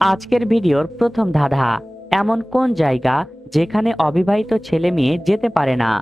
আজকের ভিডিওর প্রথম ধাঁধা, এমন কোন জায়গা যেখানে অবিবাহিত ছেলে মেয়ে যেতে পারে না?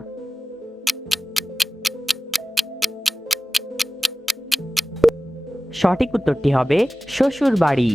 সঠিক উত্তরটি হবে শ্বশুর বাড়ি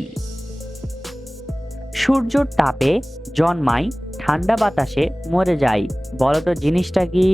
সূর্যর তাপে জন্মায়, ঠান্ডা বাতাসে মরে যায়। বলতো জিনিসটা কি?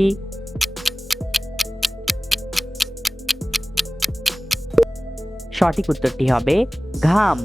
সঠিক উত্তরটি হবে ঘাম।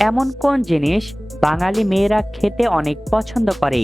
এমন কোন জিনিস বাঙালি মেয়েরা খেতে অনেক পছন্দ করে?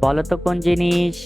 বলতো কোন জিনিস?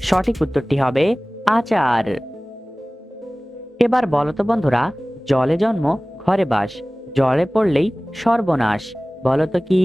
সঠিক উত্তরটি হবে আচার। এবার বলতো বন্ধুরা, জলে জন্ম, ঘরে বাস। জলে পড়লেই সর্বনাশ, বলতো কি?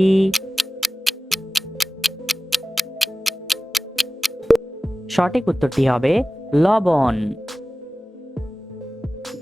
সঠিক উত্তরটি হবে লবণ।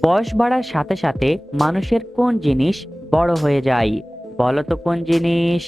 বয়স বাড়ার সাথে সাথে মানুষের কোন জিনিস বড় হয়ে যায়? বলতো কোন জিনিস?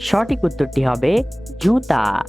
সঠিক উত্তরটি হবে জুতা।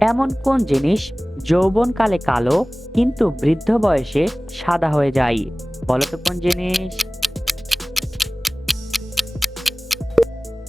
এমন কোন জিনিস যৌবনকালে কালো কিন্তু বৃদ্ধ বয়সে সাদা হয়ে যায়? বলতো কোন জিনিস?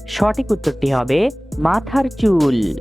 সঠিক উত্তরটি হবে মাথার চুল।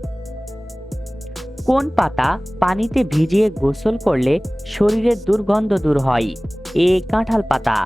কোন পাতা পানিতে ভিজিয়ে গোসল করলে শরীরের দুর্গন্ধ দূর হয়? এ, কাঁঠাল পাতা,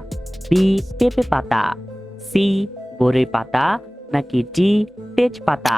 বি, পেঁপে পাতা, সি বড়ই পাতা, নাকি ডি তেজপাতা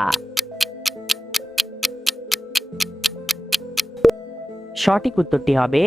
সঠিক উত্তরটি হবে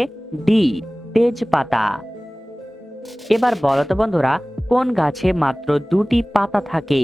ডি তেজপাতা এবার বলতো বন্ধুরা, কোন গাছে মাত্র দুটি পাতা থাকে?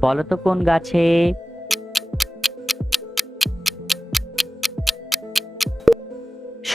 বলতো কোন গাছে?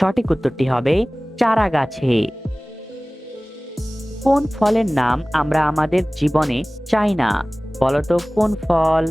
সঠিক উত্তরটি হবে চারা গাছে কোন ফলের নাম আমরা আমাদের জীবনে চাই না? বলতো কোন ফল?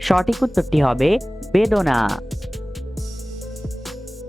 সঠিক উত্তরটি হবে বেদনা।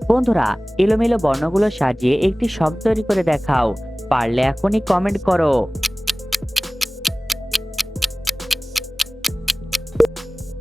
বন্ধুরা, এলোমেলো বর্ণগুলো সাজিয়ে একটি শব্দ তৈরি করে দেখাও। পারলে এখনই কমেন্ট করো।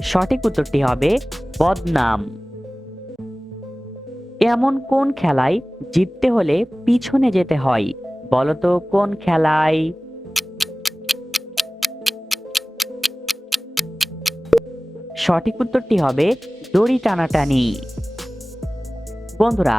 সঠিক উত্তরটি হবে বদনাম। এমন কোন খেলায় জিততে হলে পিছনে যেতে হয়? বলতো, কোন খেলায়? সঠিক উত্তরটি হবে দড়ি টানাটানি। বন্ধুরা,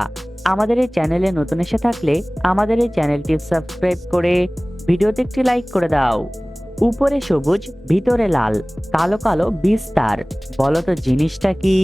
আমাদের এই চ্যানেলে নতুন এসে থাকলে আমাদের এই চ্যানেলটি সাবস্ক্রাইব করে ভিডিওতে একটি লাইক করে দাও। উপরে সবুজ, ভিতরে লাল, কালো কালো বিস্তার। বলো তো জিনিসটা কি?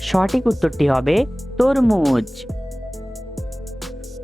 সঠিক উত্তরটি হবে তরমুজ।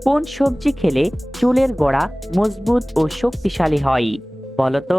কোন সবজি খেলে চুলের গোড়া মজবুত ও শক্তিশালী হয়? বলতো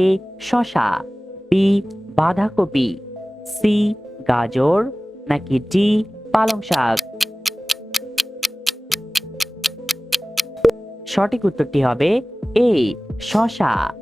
এ শশা বি, বাঁধাকপি, সি, গাজর, নাকি ডি পালং শাক সঠিক উত্তরটি হবে এ, শশা।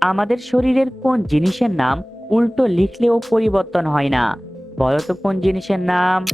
আমাদের শরীরের কোন জিনিসের নাম উল্টো লিখলেও পরিবর্তন হয় না? বলতো কোন জিনিসের নাম?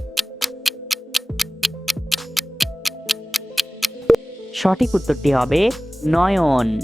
সঠিক উত্তরটি হবে নয়ন।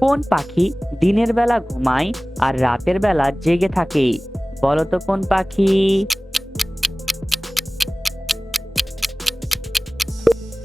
কোন পাখি দিনের বেলা ঘুমায় আর রাতের বেলা জেগে থাকে? বলতো কোন পাখি?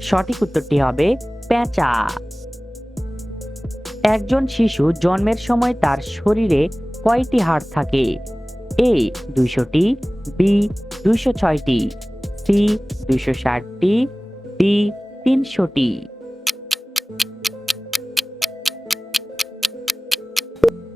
সঠিক উত্তরটি হবে পেঁচা একজন শিশু জন্মের সময় তার শরীরে কয়টি হাড় থাকে? এ, দুইশোটি, বি, দুইশো ছয়টি, সি, দুইশো ষাটটি, ডি, তিনশোটি।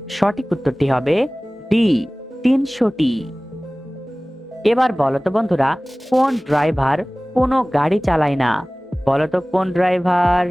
সঠিক উত্তরটি হবে ডি, তিনশোটি। এবার বলতো বন্ধুরা, কোন ড্রাইভার কোনো গাড়ি চালায় না? বলতো কোন ড্রাইভার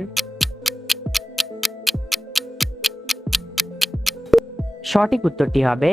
সঠিক উত্তরটি হবে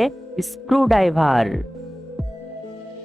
স্ক্রু ড্রাইভার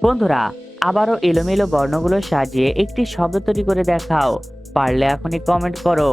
বন্ধুরা, আবারও এলোমেলো বর্ণগুলো সাজিয়ে একটি শব্দ তৈরি করে দেখাও। পারলে এখনই কমেন্ট করো।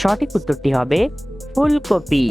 সঠিক উত্তরটি হবে ফুলকপি।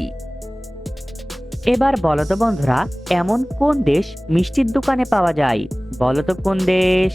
এবার বলো তো বন্ধুরা, এমন কোন দেশ মিষ্টির দোকানে পাওয়া যায়? বলো তো কোন দেশ?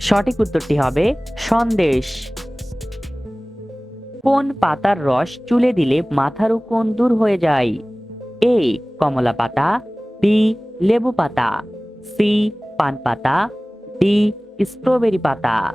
সঠিক উত্তরটি হবে সন্দেশ। কোন পাতার রস চুলে দিলে মাথার কোন দূর হয়ে যায়? এ, কমলা পাতা, বি, লেবু পাতা, সি, পান পাতা, ডি, স্ট্রবেরি পাতা।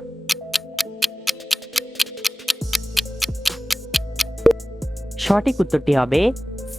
সঠিক উত্তরটি হবে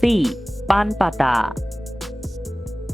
সি, পান পাতা।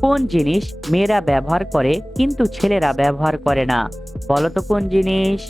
কোন জিনিস মেয়েরা ব্যবহার করে কিন্তু ছেলেরা ব্যবহার করে না? বলতো কোন জিনিস?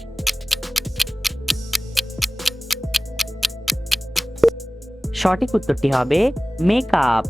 সঠিক উত্তরটি হবে মেকআপ।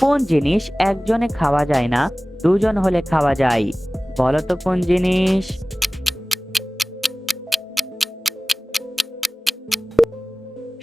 কোন জিনিস একজনে খাওয়া যায় না, দুজন হলে খাওয়া যায়? বলতো কোন জিনিস?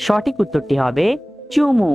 সঠিক উত্তরটি হবে চুমু।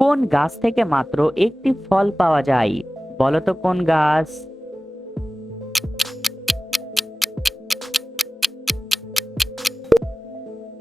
কোন গাছ থেকে মাত্র একটি ফল পাওয়া যায়? বলতো কোন গাছ?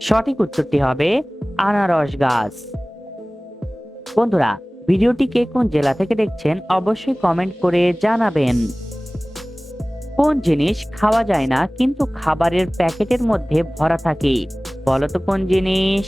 সঠিক উত্তরটি হবে আনারস গাছ। বন্ধুরা, ভিডিওটি কে কোন জেলা থেকে দেখছেন অবশ্যই কমেন্ট করে জানাবেন। কোন জিনিস খাওয়া যায় না, কিন্তু খাবারের প্যাকেটের মধ্যে ভরা থাকে? বলতো কোন জিনিস?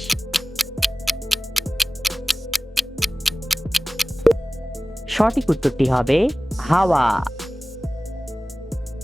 সঠিক উত্তরটি হবে হাওয়া।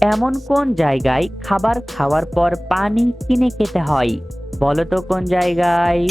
এমন কোন জায়গায় খাবার খাওয়ার পর পানি কিনে খেতে হয়? বলতো কোন জায়গায়?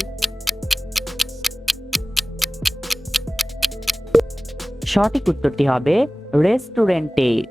সঠিক উত্তরটি হবে রেস্টুরেন্টে।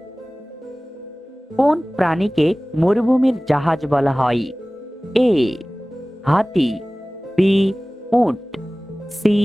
কোন প্রাণীকে মরুভূমির জাহাজ বলা হয়? এ হাতি বি উট, সি,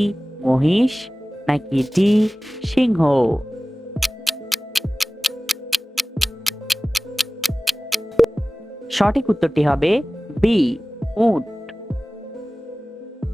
মহিষ, নাকি ডি, সিংহ? সঠিক উত্তরটি হবে বি, উট।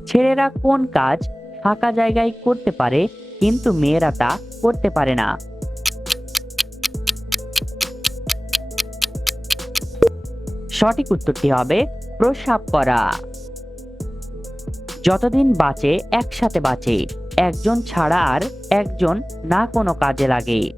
ছেলেরা কোন কাজ ফাঁকা জায়গায় করতে পারে, কিন্তু মেয়েরা তা করতে পারে না? সঠিক উত্তরটি হবে প্রসাব করা। যতদিন বাঁচে, একসাথে বাঁচে। একজন ছাড়া আর একজন না কোনো কাজে লাগে।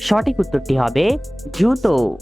সঠিক উত্তরটি হবে জুতো।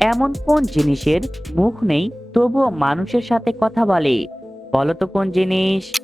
এমন কোন জিনিসের মুখ নেই, তবুও মানুষের সাথে কথা বলে? বলতো কোন জিনিস?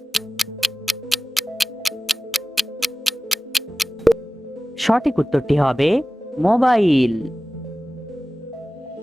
সঠিক উত্তরটি হবে মোবাইল।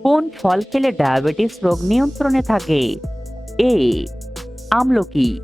কোন ফল খেলে ডায়াবেটিস রোগ নিয়ন্ত্রণে থাকে? এ, আমলকি,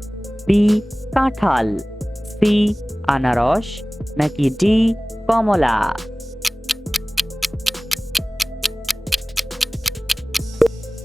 বি, কাঁঠাল, সি, আনারস, নাকি ডি, কমলা?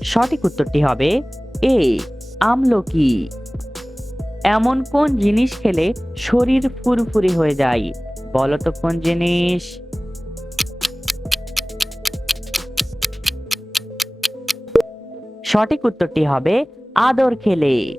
সঠিক উত্তরটি হবে এ, আমলকি। এমন কোন জিনিস খেলে শরীর ফুরফুরি হয়ে যায়? বলতো কোন জিনিস? সঠিক উত্তরটি হবে আদর খেলে।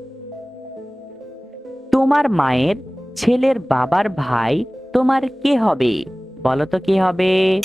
তোমার মায়ের ছেলের বাবার ভাই তোমার কে হবে? বলতো কে হবে?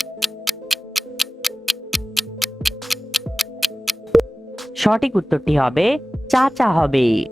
সঠিক উত্তরটি হবে চাচা হবে।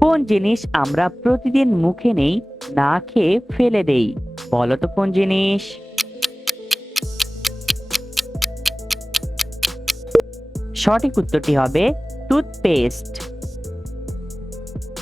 কোন জিনিস আমরা প্রতিদিন মুখে নেই, না খেয়ে ফেলে দেই? বলতো কোন জিনিস? সঠিক উত্তরটি হবে টুথপেস্ট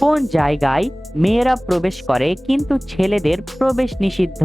কোন জায়গায় মেয়েরা প্রবেশ করে কিন্তু ছেলেদের প্রবেশ নিষিদ্ধ?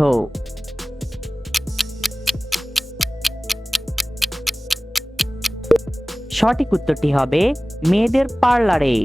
সঠিক উত্তরটি হবে মেয়েদের পার্লারে।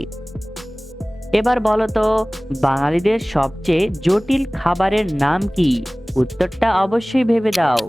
এবার বলো তো, বাঙালিদের সবচেয়ে জটিল খাবারের নাম কি? উত্তরটা অবশ্যই ভেবে দাও।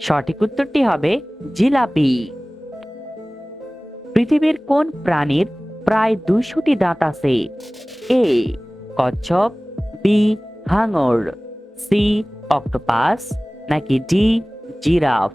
সঠিক উত্তরটি হবে জিলাপি। পৃথিবীর কোন প্রাণীর প্রায় দুশোটি দাঁত আছে? এ, কচ্ছপ, বি, হাঙর, সি, অক্টোপাস, নাকি ডি, জিরাফ?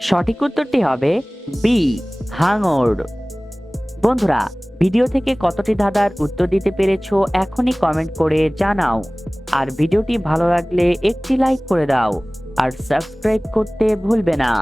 সঠিক উত্তরটি হবে বি, হাঙর। বন্ধুরা ভিডিও থেকে কতটি ধাঁধার উত্তর দিতে পেরেছ এখনই কমেন্ট করে জানাও। আর ভিডিওটি ভালো লাগলে একটি লাইক করে দাও। আর সাবস্ক্রাইব করতে ভুলবে না।